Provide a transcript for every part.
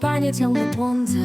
Panie, ciągle błądzę?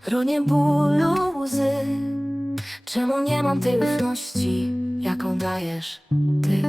W gronie bólu łzy. Czemu nie mam tej ufności, jaką dajesz Ty?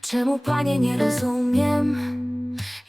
Czemu, Panie, nie rozumiem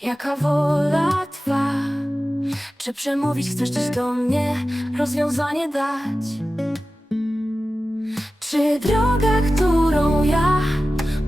Jaka wola Twa Czy przemówić chcesz coś do mnie Rozwiązanie dać? Czy droga, którą ja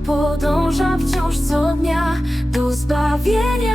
Podążam wciąż co dnia Do zbawienia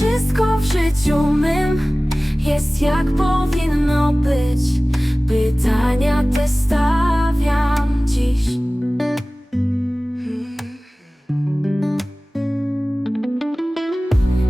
wszystko w życiu mym. Jest jak powinno być. Pytania te stawiam dziś.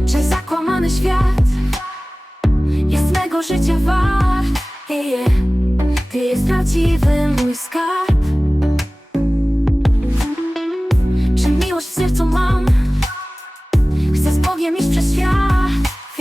Czy zakłamany świat Jest mego życia wart. Ty jest prawdziwy mój skarb. Czy miłość w sercu mam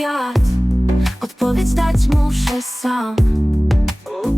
świat. Odpowiedź dać muszę sam.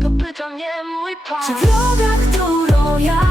To pyta mnie mój Pan. Czy droga, którą ja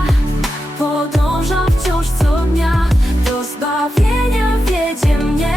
Podążam wciąż co dnia? Do zbawienia wiedzie mnie.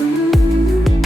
Mm.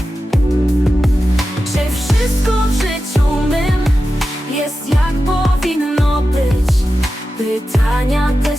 Czy wszystko w życiu mym Jest jak powinno być? Pytania te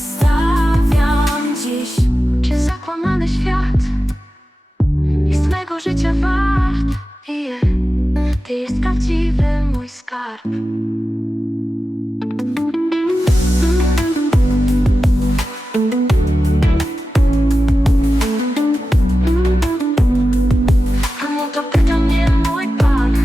skarb. A to pyta mnie mój Pan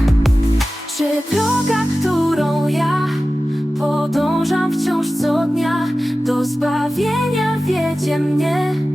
Czy droga, którą ja Podążam wciąż co dnia Do zbawienia wiedzie mnie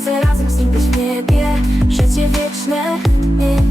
chcę razem z Nim być w niebie Życie wieczne mieć